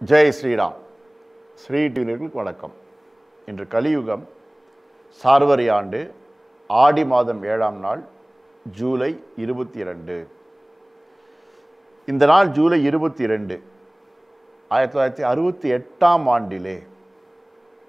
ஜெய் ஸ்ரீராம். ஸ்ரீ டிவினர்களுக்கு வணக்கம். இன்று கலியுகம் சார்வரி ஆண்டு ஆடி மாதம் ஏழாம் நாள் ஜூலை இருபத்தி இரண்டு இந்த நாள் ஜூலை இருபத்தி இரண்டு ஆயிரத்தி தொள்ளாயிரத்தி அறுபத்தி எட்டாம் ஆண்டிலே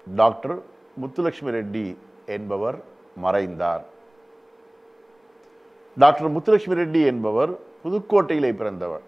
டாக்டர் முத்துலட்சுமி ரெட்டி என்பவர் மறைந்தார். டாக்டர் முத்துலட்சுமி ரெட்டி என்பவர் புதுக்கோட்டையிலே பிறந்தவர்.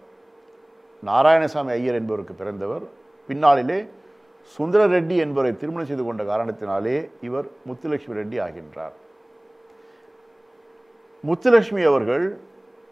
நாராயணசாமி ஐயர் என்பவருக்கு பிறந்தவர். பின்னாளிலே சுந்தர ரெட்டி என்பவரை திருமணம் செய்து கொண்ட காரணத்தினாலே இவர் முத்துலட்சுமி ரெட்டி ஆகின்றார். முத்துலட்சுமி அவர்கள்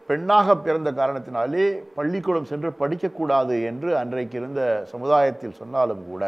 பெண்ணாக பிறந்த காரணத்தினாலே பள்ளிக்கூடம் சென்று படிக்கக்கூடாது என்று அன்றைக்கு இருந்த சமுதாயத்தில் சொன்னாலும் கூட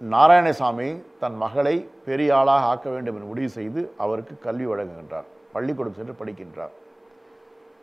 நாராயணசாமி தன் மகளை பெரிய ஆளாக ஆக்க வேண்டும் என்று முடிவு செய்து அவருக்கு கல்வி வழங்குகின்றார். பள்ளிக்கூடம் சென்று படிக்கின்றார்.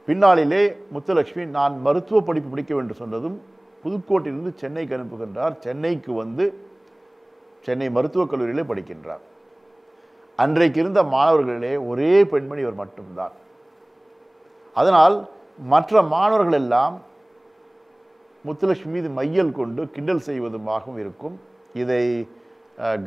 பின்னாளிலே முத்துலட்சுமி நான் மருத்துவ படிப்பு படிக்க வேண்டும் சொன்னதும் புதுக்கோட்டையிலிருந்து சென்னைக்கு அனுப்புகின்றார். சென்னைக்கு வந்து சென்னை மருத்துவக் கல்லூரியிலே படிக்கின்றார். அன்றைக்கு இருந்த மாணவர்களிலே ஒரே பெண்மணி இவர் மட்டும்தான். அதனால் மற்ற மாணவர்கள் எல்லாம் முத்துலட்சுமி மீது மையல் கொண்டு கிண்டல் செய்வதுமாகவும் இருக்கும். இதை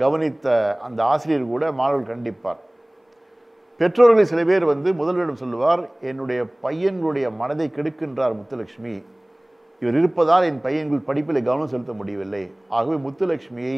கவனித்த அந்த ஆசிரியர் கூட மாணவர்கள் கண்டிப்பார். பெற்றோர்கள் சில பேர் வந்து முதல்வரிடம் சொல்லுவார் என்னுடைய பையன்களுடைய மனதை கெடுக்கின்றார் முத்துலட்சுமி. இவர் இருப்பதால் என் பையன்கள் படிப்பில் கவனம் செலுத்த முடியவில்லை. ஆகவே முத்துலட்சுமியை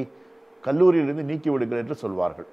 கல்லூரியிலிருந்து நீக்கி விடுங்கள் என்று சொல்வார்கள்.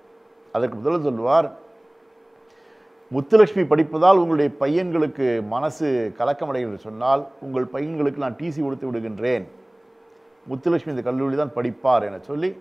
அதற்கு முதல்வர் சொல்வார் முத்துலட்சுமி படிப்பதால் உங்களுடைய பையன்களுக்கு மனசு கலக்கமடைகிறது சொன்னால் உங்கள் பையன்களுக்கு நான் டிசி கொடுத்து விடுகின்றேன். முத்துலட்சுமி இந்த கல்லூரி தான் படிப்பார் என சொல்லி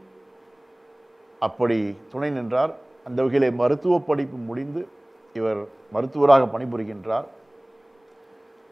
அப்படி துணை நின்றார். அந்த வகையிலே மருத்துவ படிப்பு முடிந்து இவர் மருத்துவராக பணிபுரிகின்றார்.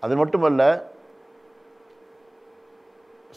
அது மட்டுமல்ல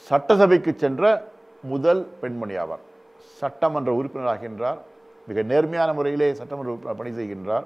சட்டசபைக்கு சென்ற முதல் பெண்மணி ஆவார். சட்டமன்ற உறுப்பினராகின்றார். மிக நேர்மையான முறையிலே சட்டமன்ற உறுப்பினர் பணி செய்கின்றார்.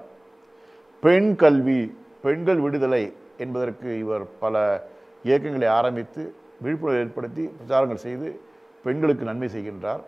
பெண் கல்வி பெண்கள் விடுதலை என்பதற்கு இவர் பல இயக்கங்களை ஆரம்பித்து விழிப்புணர்வு ஏற்படுத்தி பிரச்சாரங்கள் செய்து பெண்களுக்கு நன்மை செய்கின்றார்.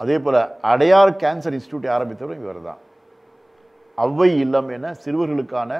அதே போல் அடையார் கேன்சர் இன்ஸ்டியூட் ஆரம்பித்தவரும் இவர் தான் அவ்வை இல்லம் என சிறுவர்களுக்கான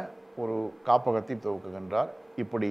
ஒரு காப்பகத்தை துவக்குகின்றார். இப்படி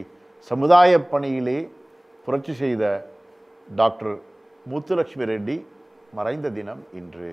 சமுதாய பணியிலே புரட்சி செய்த டாக்டர் முத்துலட்சுமி ரெட்டி மறைந்த தினம் இன்று.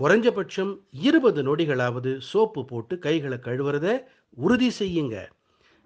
குறைஞ்சபட்சம் இருபது நொடிகளாவது சோப்பு போட்டு கைகளை கழுவுறத உறுதி செய்யுங்க.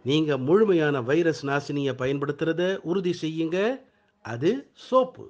நீங்க முழுமையான வைரஸ் நாசினியை பயன்படுத்துறத உறுதி செய்யுங்க. அது சோப்பு.